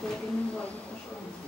Bergingen war ich verschwunden.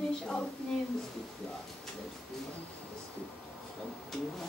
Nicht aufnehmen. Es gibt ja Selbstbilder, es gibt Fremdbilder,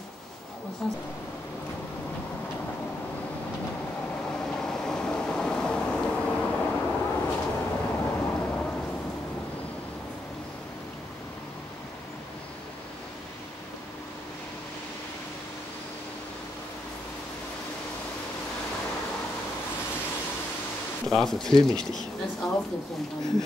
Straße, film ich dich. Das aufgenommen haben.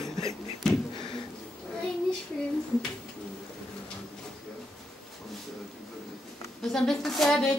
Nein, nicht filmen. Bis dann bist du fertig.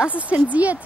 Das ist zensiert.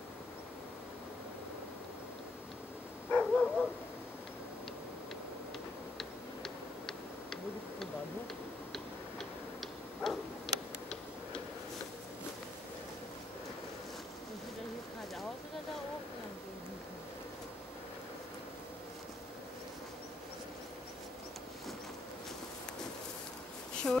Schon.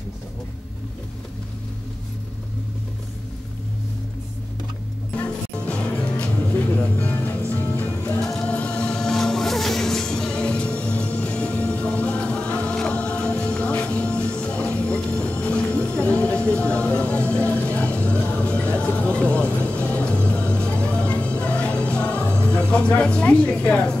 That's music.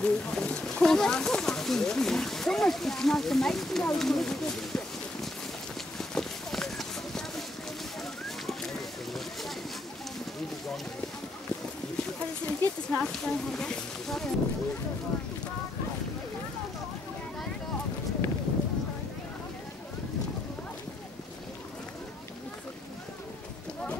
Jongens, ik maak de meisje. Dit is naast van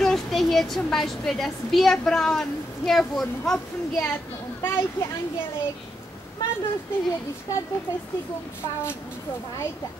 durfte hier zum Beispiel das Bier brauen, hier wurden Hopfengärten und Teiche angelegt, man durfte hier die Stadtbefestigung bauen und so weiter.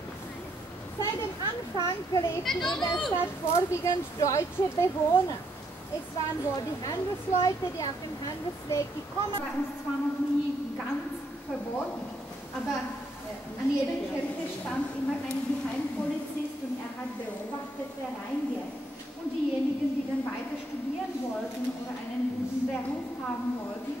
Seit dem Anfang lebten in der Stadt vorwiegend deutsche Bewohner. Es waren wohl die Handelsleute, die auf dem Handelsweg gekommen waren. Es zwar noch nie ganz verboten, aber äh, an jeder Kirche stand immer ein Geheimpolizist und er hat beobachtet, wer reingeht. Und diejenigen, die dann weiter studieren wollten oder einen guten Beruf haben wollten,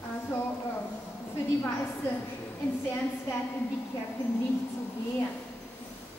also äh, für die war es äh, empfehlenswert, in die Kirche nicht zu gehen.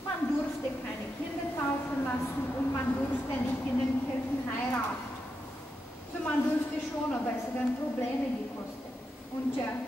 Man durfte keine Kinder taufen lassen und man durfte nicht in den Kirchen heiraten. So man durfte schon, aber es dann Probleme gekostet. Und äh,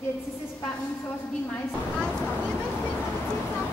jetzt ist es bei uns so, also die meisten... Also, wir befinden uns jetzt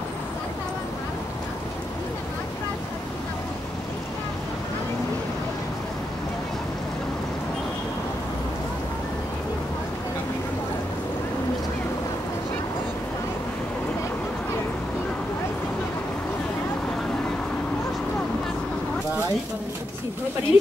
ấy Thôi ờ, đi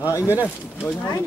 À anh Nguyễn này Rồi cho hai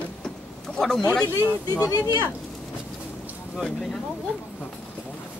Có quả đồng mẫu đấy Đi đi đi đi đi à Rồi anh lên nhá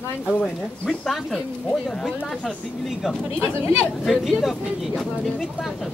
Anh không về nhé. Mít ta sợ Ôi giờ mít ta sợ tính ly gầm Đi đi rồi đi. Phải ký đâu phải gì? Đi mít ta sợ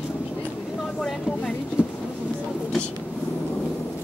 Nói cô đen cô mày đi.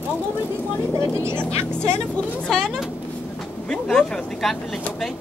Ông bố biết đi qua đi tới chứ chị ăn xé nó phúng xé nó. Mít ta sợ tính cát lên chỗ đấy.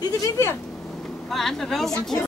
Đi đi đi đi à Bà ăn được đâu